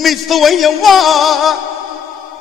ไม่สวยอย่าว่า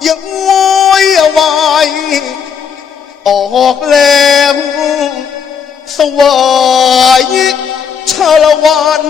อย่าโวยอย่าวายออกแล้วสวายชาละวัน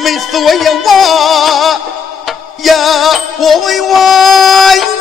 ไม่สวยอย่าว่า อย่าโวยวาย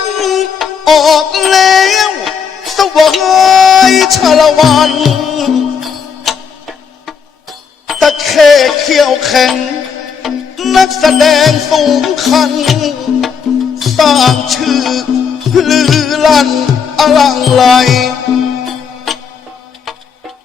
ายชาละวันตะเคเขี้ยวแข็ง นักแสดงสูงคัน สร้างชื่อลือลั่นอลังไล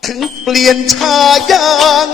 ถึงเปลี่ยนชายาง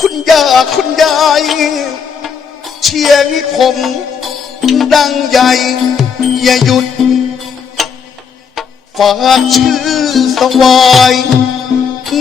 คุณย่าคุณยาย เชียร์ให้ผม ดังใหญ่ อย่าหยุดฝากชื่อ สวาย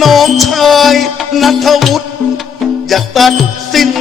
น้องชายนัทวุฒิอย่าตัดสิน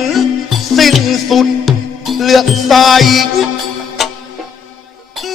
สิ้นสุดเลือกใส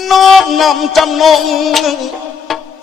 น้อมนำจำนง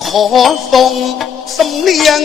ขอส่งสำเนียง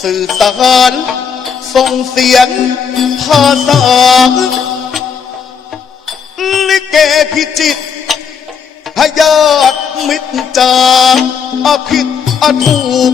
สื่อสารส่งเสียงภาษาลิเกพิจิตพยาธิมิตรจาอผิด อถูก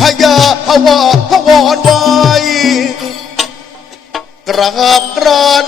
พยาพวาพวอนไว้ กราบกราน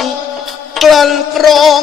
กลั่นกรอง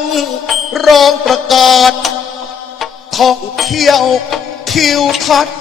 ร้องประกาศท่องเที่ยวทิวทัศน์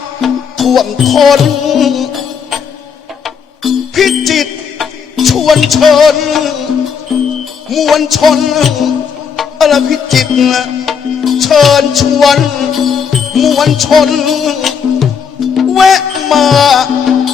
ท่วมทนพิจิตชวนชิญมวลชนอะไรพิจิตเชิญชวน มวลชน วะมา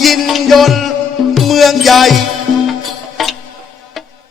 ยินยนเมืองใหญ่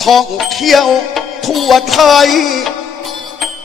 ท่องเที่ยวทั่วไทย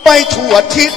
ไปทั่วทิศ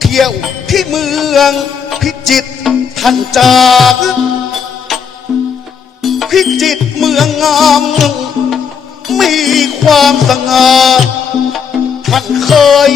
เที่ยวที่เมืองพิจิตรท่านจากพิจิตรเมืองงาม มีความสง่าท่านเคย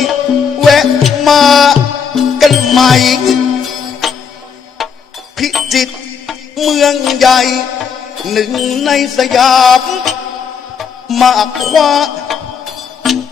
แวะมากันไหม เมืองใหญ่ หนึ่งในสยามมากคว้า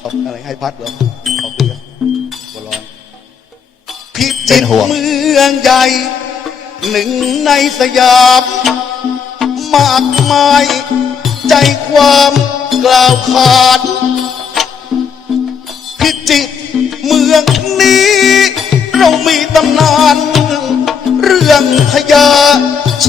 เอาอะไรให้พัดเหรอเอาเรือบัวลอยพิจิตรเมืองใหญ่ หนึ่งในสยามมากมาย ใจความกล่าวขานพิจิตรเมืองนี้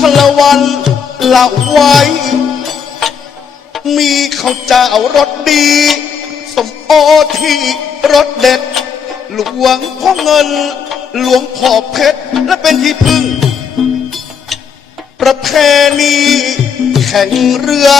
ชลวันเล่าไว้ มีข้าวเจ้ารสดีสมโอที่รสเด็ด หลวงพ่อเงิน หลวงพ่อเพชร และเป็นที่พึ่ง ประเพณีแข่งเรือ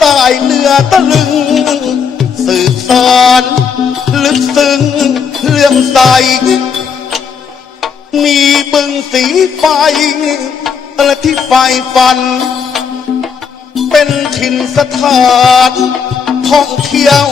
ใต้เนื้อตะลึง สืบสารลึกซึ้งเลื่อมใส มีบึงสีไฟ และที่ไฟฟัน เป็นถิ่นสถานท่องเที่ยว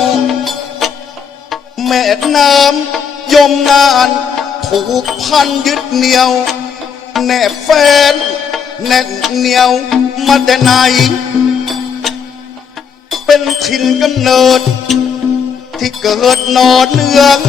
แม่น้ำยมนานผูกพันยึดเหนียว แนบแฟน แน่นเหนียวมาแต่ไหน เป็นถิ่นกำเนิด ที่เกิดนอนเนือง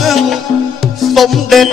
สมเด็จ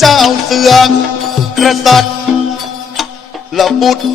เจ้าเสือกกษัตริย์ ละบุตร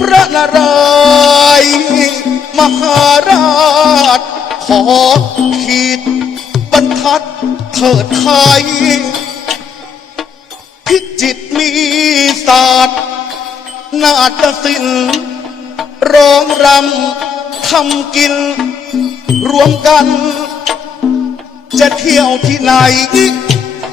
พระนารายณ์มหาราช ขอขีดบรรทัดเถิดไทยพิจิตรมีศาสตร์นาฏศิลป์ร้องรำทำกิน รวมกัน จะเที่ยวที่ไหน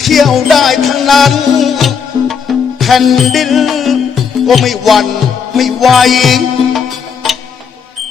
เที่ยวได้ทั้งนั้น แผ่นดิน ก็ไม่หวั่นไม่ไหว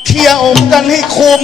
เที่ยวกันให้คุ้ม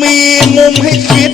มีมุมให้คิด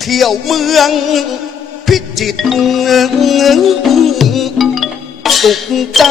เที่ยวเมือง พิจิตรสุขใจ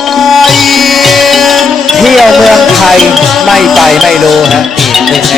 เที่ยวเมืองไทยไม่ไปไม่รู้ฮะนี่หนึ่งใน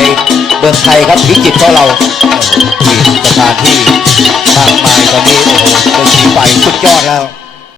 เมืองไทยครับพิจิตรของเราโอ้โหนี่สถานที่มากมายตอนนี้โอ้โหเป็นสีไฟสุดยอดแล้ว